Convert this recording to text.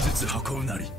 術つ運ぶなり。